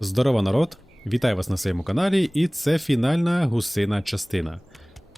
Здорово, народ! Вітаю вас на своєму каналі, і це фінальна гусина частина.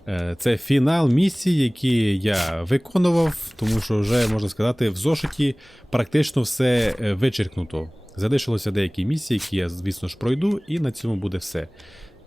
Е, Це фінал місії, які я виконував, тому що вже можна сказати, в зошиті практично все е, вичеркнуто. Залишилося деякі місії, які я, звісно ж, пройду, і на цьому буде все.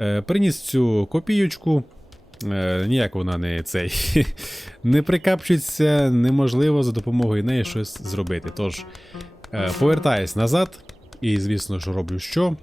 Е, Приніс цю копіючку. Е, Ніяк вона не цей не прикапчується, неможливо за допомогою неї щось зробити. Тож, е, повертаюсь назад, і, звісно ж, роблю що?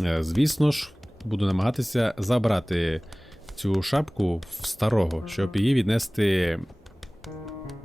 Е, Звісно ж, буду намагатися забрати цю шапку в старого, щоб її віднести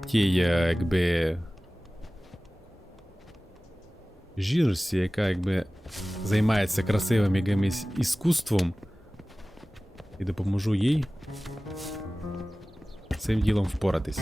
тій, е, якби. Жіночці, яка якби займається красивим якимось іскусством. І допоможу їй цим ділом впоратись.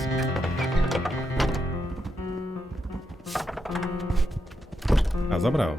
А, забрав.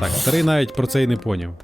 Так, старий навіть про це і не поняв.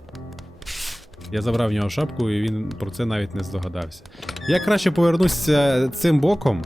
Я забрав в нього шапку, і він про це навіть не здогадався. Я краще повернуся цим боком.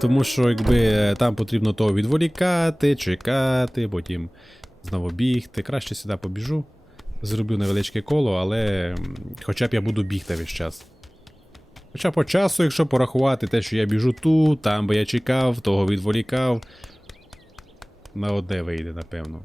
Тому що, якби там потрібно того відволікати, чекати, потім знову бігти. Краще сюди побіжу. Зроблю невеличке коло, але хоча б я буду бігти весь час. Хоча по часу, якщо порахувати те, що я біжу тут, там би я чекав, того відволікав. На одне вийде, напевно.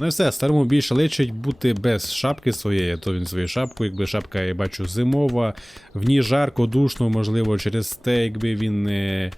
Ну і все, старому більше личить бути без шапки своєї, то він свою шапку, якби шапка, я бачу, зимова, в ній жарко, душно, можливо, через те, якби він не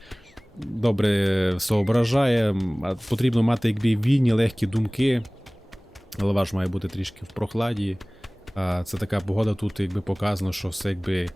добре соображає. потрібно мати якби вільні, легкі думки. Голова має бути трішки в прохладі. А це така погода тут, якби показано, що все якби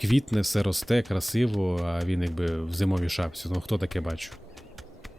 квітне, все росте, красиво, а він якби в зимовій шапці. Ну хто таке бачив?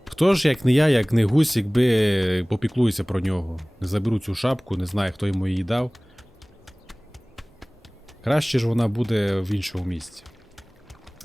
Хто ж, як не я, як не гусь, якби попіклуюся про нього. Не заберу цю шапку, не знаю, хто йому її дав. Краще ж вона буде в іншому місці.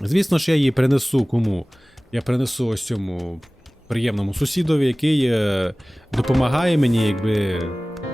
Звісно ж, я її принесу кому? Я принесу ось цьому приємному сусідові, який е, допомагає мені, якби.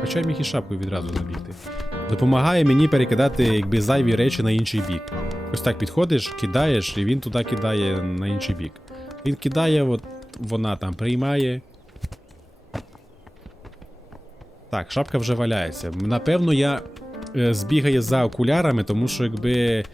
Хоча я міг і шапкою відразу забігти. Допомагає мені перекидати якби зайві речі на інший бік. Ось так підходиш, кидаєш, і він туди кидає на інший бік. Він кидає, от вона там приймає. Так, шапка вже валяється. Напевно, я е, збігаю за окулярами, тому що якби.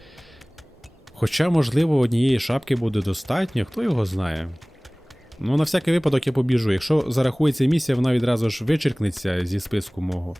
Хоча, можливо, однієї шапки буде достатньо, хто його знає. Ну, на всякий випадок я побіжу. Якщо зарахується місія, вона відразу ж вичеркнеться зі списку мого.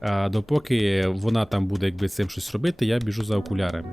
А допоки вона там буде якби цим щось робити, я біжу за окулярами.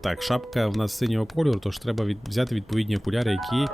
Так, шапка в нас синього кольору, тож треба від... взяти відповідні окуляри, які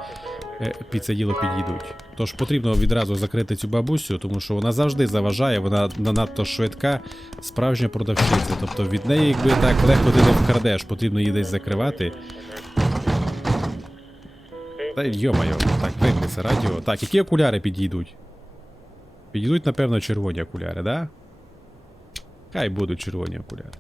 е, під це діло підійдуть. Тож потрібно відразу закрити цю бабусю, тому що вона завжди заважає, вона надто швидка, справжня продавщиця. Тобто від неї, якби так легко ти не вкрадеш, потрібно її десь закривати. Та йо-моє, так, вимкни це радіо. Так, які окуляри підійдуть? Підійдуть, напевно, червоні окуляри, да? Хай будуть червоні окуляри.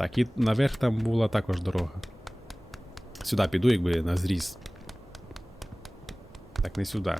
Так, і наверх там була також дорога. Сюди піду, якби на зріз. Так, не сюди.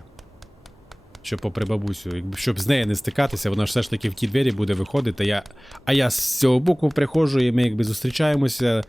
Щоб попри бабусю, щоб з нею не стикатися, вона ж все ж таки в ті двері буде виходити. Я... А я з цього боку приходжу, і ми якби зустрічаємося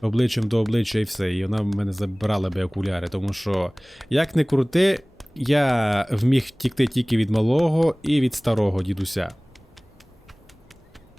обличчям до обличчя і все. І вона в мене забрала би окуляри, тому що, як не крути, я вміг втікти тільки від малого і від старого дідуся.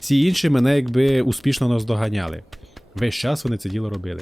Всі інші мене якби успішно наздоганяли. Весь час вони це діло робили.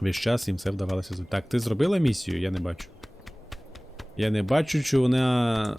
Весь час їм все вдавалося. Так, ти зробила місію? Я не бачу. Я не бачу, чи вона.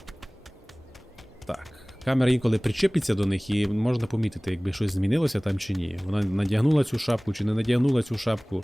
Так. Камера інколи причепиться до них і можна помітити, якби щось змінилося там чи ні. Вона надягнула цю шапку чи не надягнула цю шапку.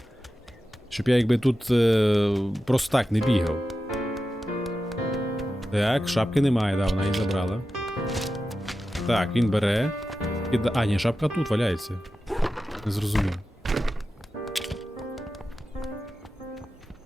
Щоб я якби тут е, просто так не бігав. Так, шапки немає, да, вона її забрала. Так, він бере. Кида... А, ні, шапка тут валяється. Не зрозумів.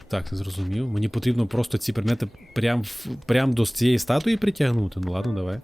Так, не зрозумів. Мені потрібно просто ці предмети прям, прям до цієї статуї притягнути. Ну ладно, давай.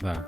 Да.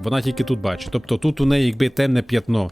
Вона тільки тут бачить. Тобто тут у неї якби темне п'ятно.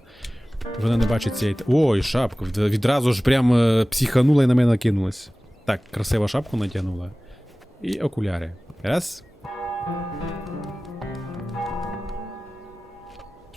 Вона не бачить цієї. Ой, шапка. Відразу ж прям е, психанула і на мене накинулась. Так, красиво шапку натягнула. І окуляри. Раз.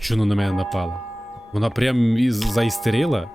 Чого вона на мене напала? Вона прям із- заістерила?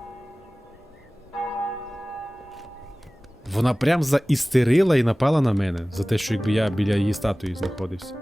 Вона прям заістерила і напала на мене за те, що якби я біля її статуї знаходився.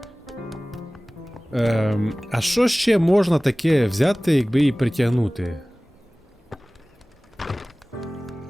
Ем, а що ще можна таке взяти, якби і притягнути?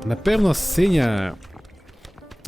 Напевно, синя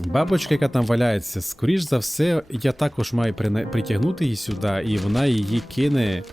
бабочка, яка там валяється, скоріш за все, я також маю притягнути її сюди, і вона її кине.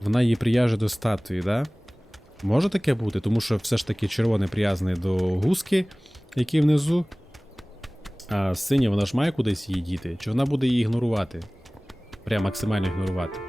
Вона її прияже до статуї, да? Може таке бути, тому що все ж таки червоне прив'язане до гуски, які внизу. А синя вона ж має кудись її діти. Чи вона буде її ігнорувати? Прям максимально ігнорувати.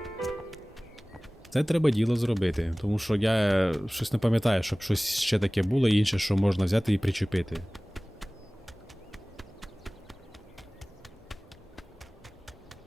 Це треба діло зробити, тому що я щось не пам'ятаю, щоб щось ще таке було інше, що можна взяти і причепити.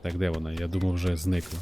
Так, де вона? Я думав, вже зникла.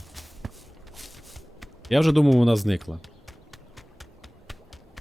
Я вже думав, вона зникла.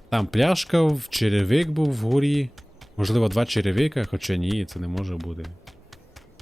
Там пляшка, черевик був вгорі. Можливо, два черевика, хоча ні, це не може бути.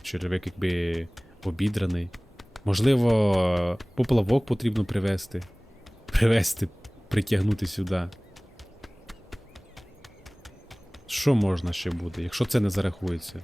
Черевик якби обідраний. Можливо, поплавок потрібно привезти. Привезти, притягнути сюди. Що можна ще буде, якщо це не зарахується?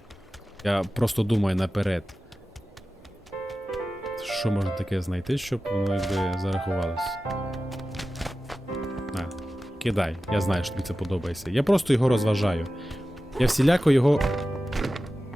Я просто думаю наперед. Що можна таке знайти, щоб воно якби зарахувалось? А, кидай, я знаю, що тобі це подобається. Я просто його розважаю. Я всіляко його.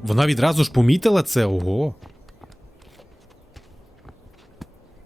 Вона відразу ж помітила це, ого.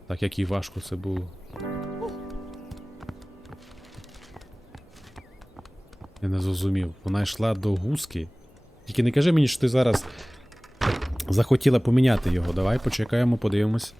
Так, як і важко це було. Я не зрозумів. Вона йшла до гуски. Тільки не кажи мені, що ти зараз захотіла поміняти його. Давай почекаємо, подивимось.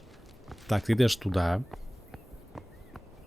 Так, ти йдеш туди.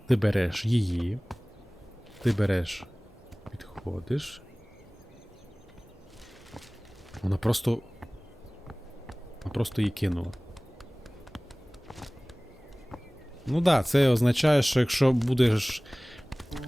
Ти береш її. Ти береш. Підходиш. Вона просто. Вона просто її кинула. Ну да, це означає, що якщо будеш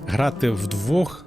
грати вдвох,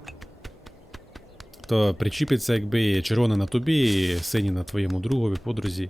то причіпиться якби червоне на тобі, і синій на твоєму другові, подрузі.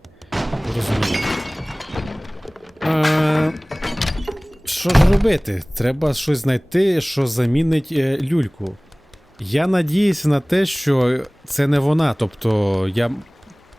Розумію. А, що ж робити? Треба щось знайти, що замінить е, люльку. Я надіюся на те, що це не вона. Тобто, я.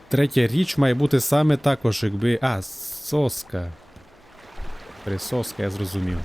Третя річ має бути саме також, якби. А, соска. Присоска, я зрозумів.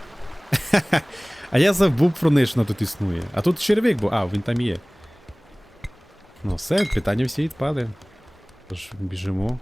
а я забув про неї, що тут існує. А тут червик був. А, він там є. Ну все, питання всі відпали. Тож біжимо.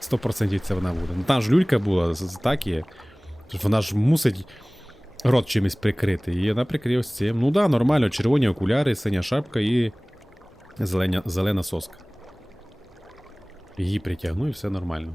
100% це вона буде. Ну там ж люлька була, так. Тож вона ж мусить рот чимось прикрити. І вона прикриє ось цим. Ну да, нормально, червоні окуляри, синя шапка і зелена, зелена соска. Її притягну і все нормально.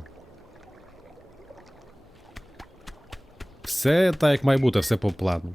Все так, як має бути, все по плану.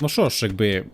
Ну що ж, якби.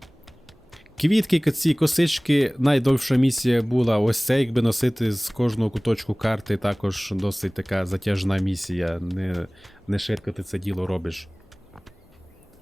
Квітки, ці косички, найдовша місія була. Ось це, якби носити з кожного куточку карти, також досить така затяжна місія. Не, не швидко ти це діло робиш.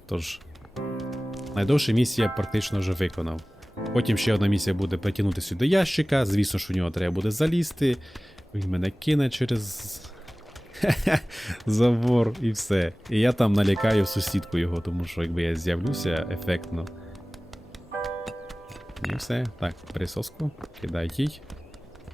Тож, найдовша місія практично вже виконав. Потім ще одна місія буде притягнути сюди ящика. Звісно, що в нього треба буде залізти. Він мене кине через забор і все. І я там налякаю сусідку його, тому що якби я з'явлюся ефектно. І все. Так, присоску. Кидай їй.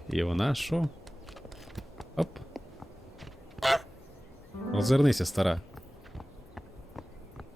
І вона що? Оп. Озирнися, стара.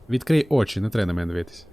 Відкрий очі, не треба на мене дивитись.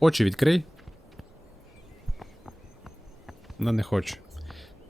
Очі відкрий. Вона не хоче.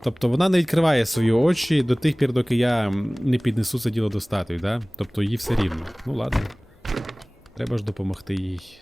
Тобто вона не відкриває свої очі до тих пір, доки я не піднесу це діло до статуї, да? Тобто їй все рівно. Ну ладно. Треба ж допомогти їй.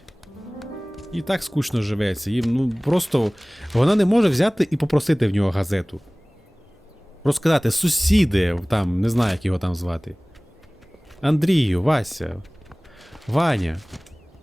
І так скучно живеться. Їм, ну просто вона не може взяти і попросити в нього газету. Розказати, сусіди, там, не знаю, як його там звати. Андрію, Вася, Ваня.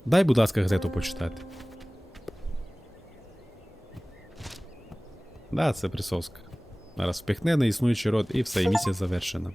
Дай, будь ласка, газету почитати. Да, це присоска. Зараз впихне на існуючий рот і все, і місія завершена.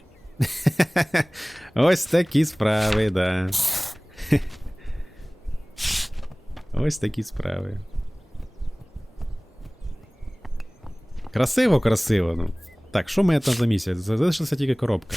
Ось такі справи, да. Ось такі справи. Красиво, красиво, ну. Так, що мене там за місяць? Залишилася тільки коробка.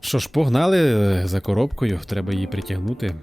Що ж, погнали е, за коробкою, треба її притягнути.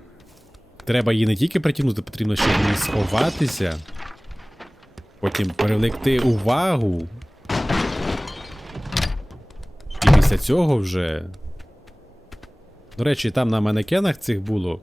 треба її не тільки притягнути, потрібно ще ній сховатися. Потім привлекти увагу. І після цього вже. До речі, там на манекенах цих було.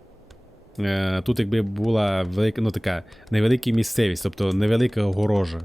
Е, тут якби була велика, ну така невелика місцевість, тобто невелика огорожа.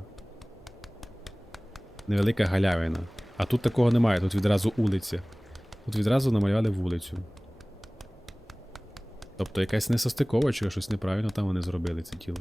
Невелика галявина. А тут такого немає, тут відразу улиця. Тут відразу намалювали вулицю. Тобто якась несостиковочка, щось неправильно там вони зробили це тіло.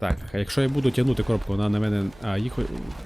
Так, а якщо я буду тягнути коробку, вона на мене. А, їх.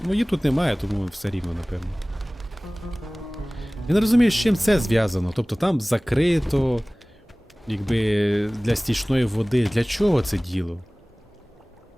Ну її тут немає, тому все рівно, напевно. Я не розумію, з чим це зв'язано. Тобто там закрито, якби для стічної води. Для чого це діло?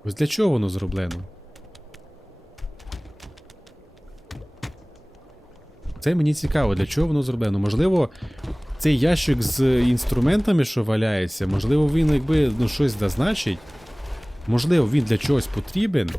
Ось для чого воно зроблено? Це мені цікаво, для чого воно зроблено. Можливо, цей ящик з інструментами, що валяється, можливо, він якби ну, щось дозначить. Можливо, він для чогось потрібен.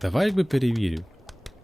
Давай якби перевірю.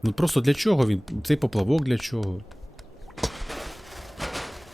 Ну просто для чого він? Цей поплавок для чого?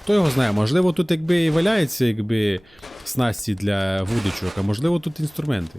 Хто його знає, можливо, тут якби і валяється, якби снасті для вудочок, а можливо тут інструменти.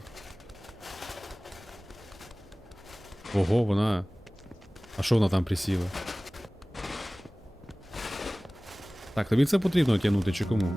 Ого, вона. А що вона там присіла? Так, тобі це потрібно тягнути чи кому?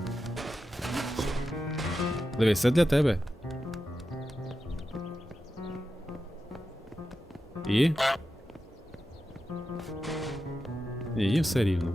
Дивись, це для тебе. І. Їм все рівно.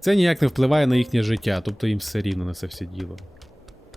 Це ніяк не впливає на їхнє життя, тобто їм все рівно на це все діло.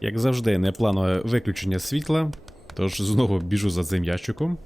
Як завжди, непланове виключення світла, тож знову біжу за цим ящиком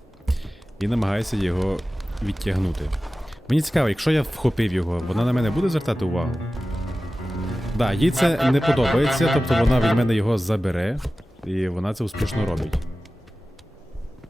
і намагаюся його відтягнути. Мені цікаво, якщо я вхопив його, вона на мене буде звертати увагу? Да, їй це не подобається, тобто вона від мене його забере, і вона це успішно робить.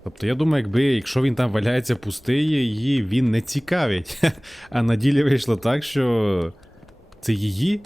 Тобто я думаю, якби якщо він там валяється пустий, її він не цікавить. А на ділі вийшло так, що це її.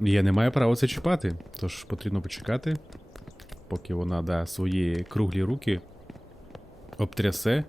Я не маю права це чіпати. Тож потрібно почекати, поки вона да, свої круглі руки обтрясе.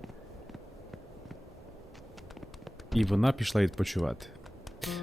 І вона пішла відпочивати.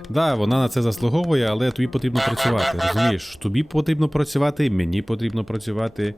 Да, вона на це заслуговує, але тобі потрібно працювати. Розумієш, тобі потрібно працювати, мені потрібно працювати.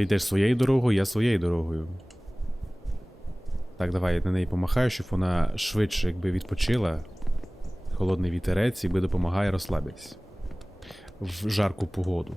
Ти йдеш своєю дорогою, я своєю дорогою. Так, давай я на неї помахаю, щоб вона швидше якби відпочила. Холодний вітерець якби допомагає розслабитись. В жарку погоду.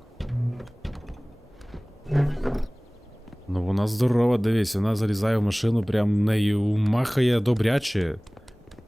Ну вона здорова, дивись, вона залізає в машину, прям нею махає добряче.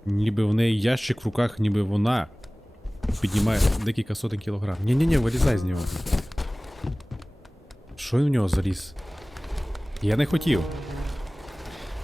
Ніби в неї ящик в руках, ніби вона піднімає декілька сотень кілограм. Ні-ні-ні, вилізай з нього. Що він в нього заліз? Я не хотів.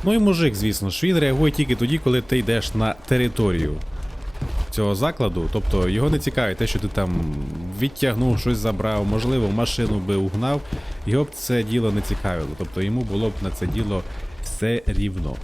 Ну і мужик, звісно ж, він реагує тільки тоді, коли ти йдеш на територію цього закладу. Тобто його не цікавить те, що ти там відтягнув, щось забрав, можливо, машину би угнав. Його б це діло не цікавило. Тобто йому було б на це діло все рівно.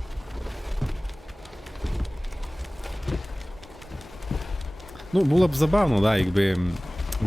Ну, було б забавно, да, якби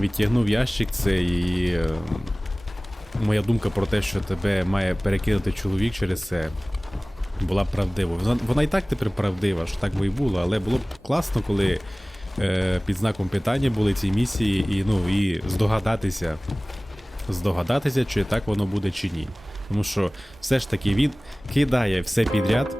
відтягнув ящик цей і. Моя думка про те, що тебе має перекинути чоловік через це, була правдива. Вона, вона і так тепер правдива, що так би і було, але було б класно, коли е, під знаком питання були ці місії, і ну, і здогадатися, здогадатися, чи так воно буде, чи ні. Тому що все ж таки він кидає все підряд.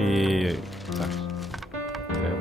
І. Так. Треба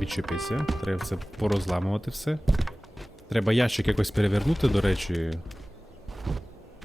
відчепися. Треба це порозламувати все. Треба ящик якось перевернути, до речі.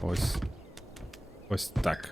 Ось. Ось так.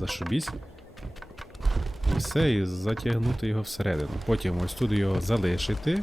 Зашибісь. І все, і затягнути його всередину. Потім ось тут його залишити.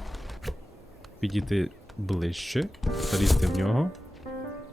Підійти ближче, залізти в нього.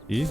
І.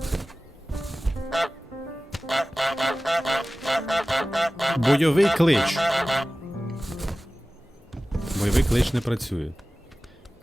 Бойовий клич. Бойовий клич не працює.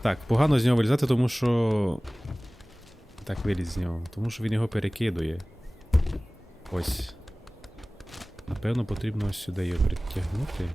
Так, погано з нього вилізати, тому що. Так, виліз з нього. Тому що він його перекидує. Ось. Напевно, потрібно ось сюди його притягнути.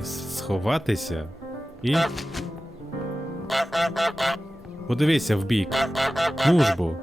І сховатися. І. Подивися в бік. Ну ж бо.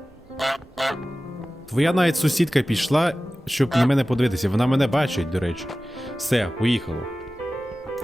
Твоя навіть сусідка пішла, щоб на мене подивитися. Вона мене бачить, до речі. Все, поїхало.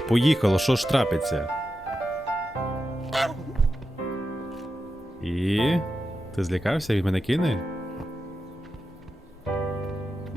Поїхало, що ж трапиться? І. Ти злякався, він мене кине?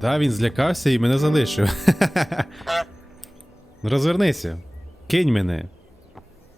Да, він злякався і мене залишив. Розвернися. Кинь мене.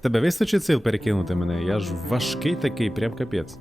Тебе вистачить сил перекинути мене? Я ж важкий такий, прям капець.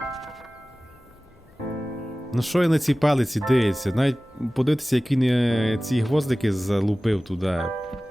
Ну що я на цій палиці дивиться? Навіть подивитися, як він ці гвоздики залупив туди.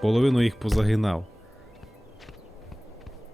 Половину їх позагинав.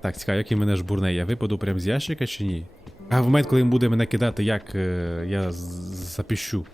Так, цікаво, як він мене жбурне, я випаду прям з ящика чи ні? А в момент, коли він буде мене кидати, як е, я запіщу.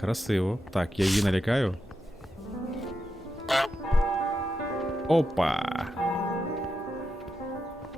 Красиво. Так, я її налякаю. Опа!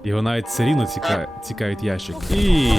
Його навіть все рівно ціка... цікавить ящик. І.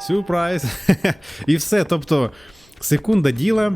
Сюрприз! І все. Тобто, секунда діла.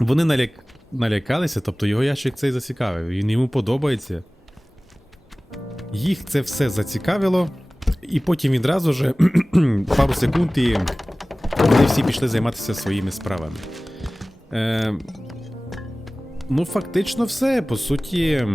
Вони наляк... налякалися, тобто його ящик цей зацікавив. Він йому подобається. Їх це все зацікавило. І потім відразу же пару секунд і вони всі пішли займатися своїми справами. Е, ну, фактично все. По суті.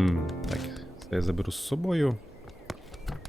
Так, це я заберу з собою.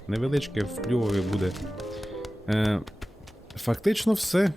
Невеличке вплювове буде. Е, фактично все.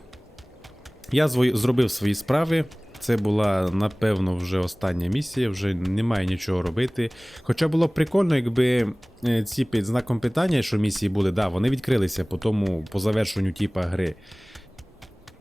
Я зробив свої справи. Це була, напевно, вже остання місія, вже немає нічого робити. Хоча було б прикольно, якби е, ці під знаком питання, що місії були, да, вони відкрилися по тому, по завершенню типа гри.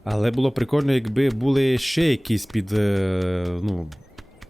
Але було прикольно, якби були ще якісь під е, ну,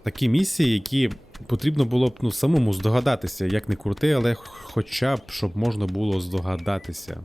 такі місії, які потрібно було б ну, самому здогадатися, як не крути, але хоча б щоб можна було здогадатися.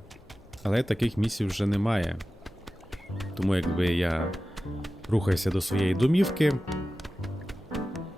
Але таких місій вже немає. Тому якби я рухаюся до своєї домівки.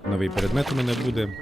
Новий предмет у мене буде.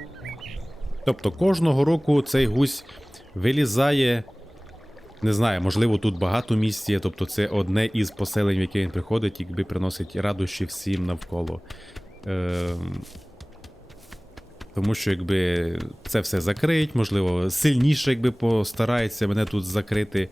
Тобто кожного року цей гусь вилізає. Не знаю, можливо, тут багато місць є, тобто це одне із поселень, в яке він приходить, якби приносить радощі всім навколо. Ем... Тому що якби це все закриють, можливо, сильніше, якби постарається мене тут закрити.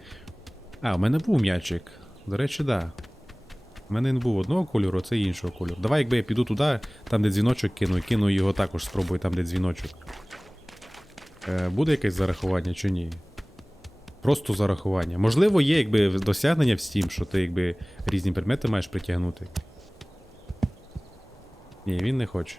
А, у мене був м'ячик. До речі, да. У мене не був одного кольору, а це іншого кольору. Давай, якби я піду туди, там, де дзвіночок кину, і кину його також спробую там, де дзвіночок. Е, буде якесь зарахування чи ні? Просто зарахування. Можливо, є якби досягнення в Steam, що ти якби різні предмети маєш притягнути. Ні, він не хоче.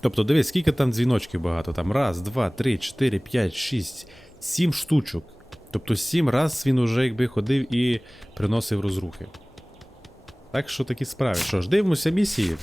Тобто, дивись, скільки там дзвіночків багато. Там раз, два, три, чотири, п'ять, шість, сім штучок. Тобто сім раз він уже якби ходив і приносив розрухи. Так що такі справи. Що ж, дивимося місії.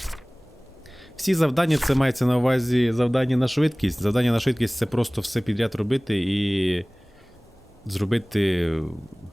Всі завдання це мається на увазі завдання на швидкість. Завдання на швидкість це просто все підряд робити і зробити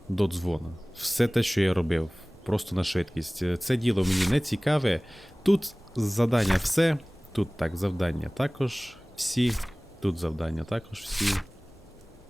до дзвона. Все те, що я робив. Просто на швидкість. Це діло мені не цікаве. Тут завдання все. Тут так, завдання також всі. Тут завдання також всі.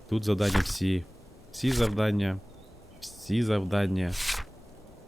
Тут завдання всі. Всі завдання. Всі завдання.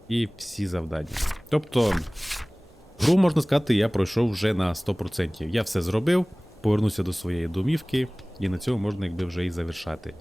І всі завдання. Тобто, гру, можна сказати, я пройшов вже на 100%. Я все зробив, повернуся до своєї домівки, і на цьому можна якби вже і завершати.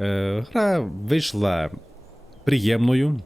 Е, гра вийшла приємною,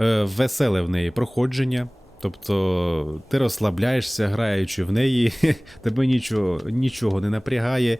е, веселе в неї проходження. Тобто ти розслабляєшся, граючи в неї, тебе нічого, нічого не напрягає.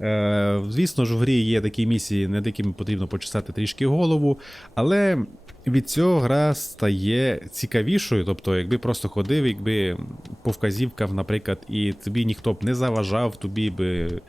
Е, звісно ж, в грі є такі місії, над якими потрібно почесати трішки голову, але від цього гра стає цікавішою. Тобто, якби просто ходив, якби по вказівкам, наприклад, і тобі ніхто б не заважав, тобі би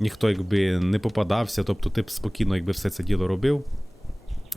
ніхто якби не попадався, тобто ти б спокійно якби все це діло робив.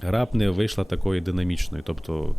Гра б не вийшла такою динамічною. Тобто,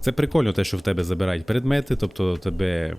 це прикольно те, що в тебе забирають предмети, тобто тебе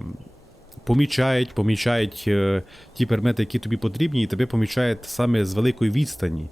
помічають, помічають е, ті предмети, які тобі потрібні, і тебе помічають саме з великої відстані.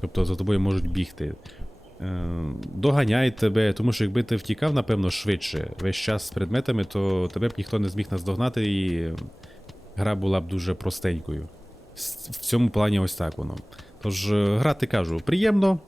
Тобто за тобою можуть бігти. Е, доганяють тебе, тому що якби ти втікав, напевно, швидше весь час з предметами, то тебе б ніхто не зміг наздогнати, і гра була б дуже простенькою. В цьому плані ось так воно. Тож, е, грати кажу, приємно,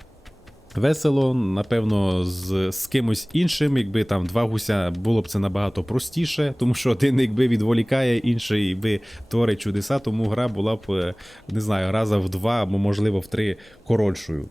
весело, напевно, з, з кимось іншим, якби там два гуся було б це набагато простіше, тому що один якби відволікає, інший якби творить чудеса, тому гра була б, е, не знаю, раза в два або можливо в три коротшою.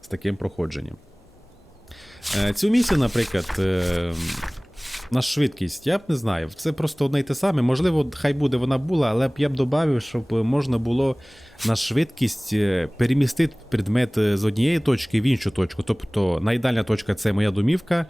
з таким проходженням. Е, Цю місію, наприклад, е, на швидкість, я б не знаю. Це просто одне й те саме. Можливо, хай буде вона була, але б я б додав, щоб можна було на швидкість е, перемістити предмет е, з однієї точки в іншу точку. Тобто найдальня точка це моя домівка,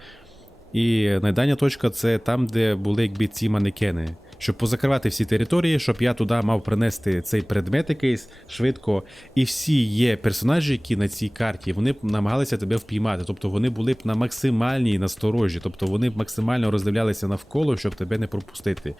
і найдальня точка це там, де були якби ці манекени. Щоб позакривати всі території, щоб я туди мав принести цей предмет якийсь швидко. І всі є персонажі, які на цій карті, вони б намагалися тебе впіймати. Тобто вони були б на максимальній насторожі, тобто вони б максимально роздивлялися навколо, щоб тебе не пропустити.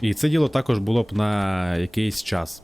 І це діло також було б на якийсь час.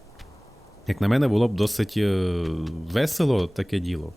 Як на мене, було б досить е, весело таке діло.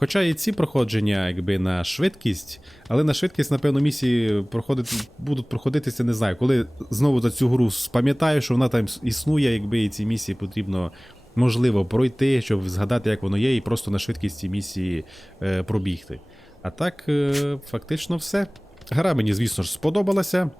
Хоча і ці проходження, якби на швидкість, але на швидкість, напевно, місії проходити, будуть проходитися, не знаю. Коли знову за цю гру спам'ятаю, що вона там існує, якби і ці місії потрібно, можливо, пройти, щоб згадати, як воно є, і просто на швидкість ці місії е, пробігти. А так, е, фактично, все. Гра мені, звісно ж, сподобалася.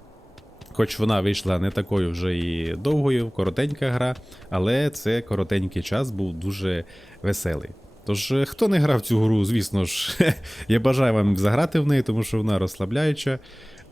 Хоч вона вийшла не такою вже і довгою, коротенька гра, але це коротенький час був дуже веселий. Тож, е, хто не грав цю гру, звісно ж, я бажаю вам заграти в неї, тому що вона розслабляюча.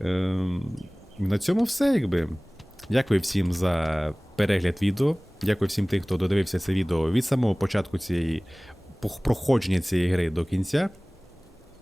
Ем, на цьому все, якби. Дякую всім за перегляд відео. Дякую всім тим, хто додивився це відео від самого початку цієї проходження цієї гри до кінця.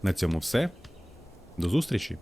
На цьому все. До зустрічі!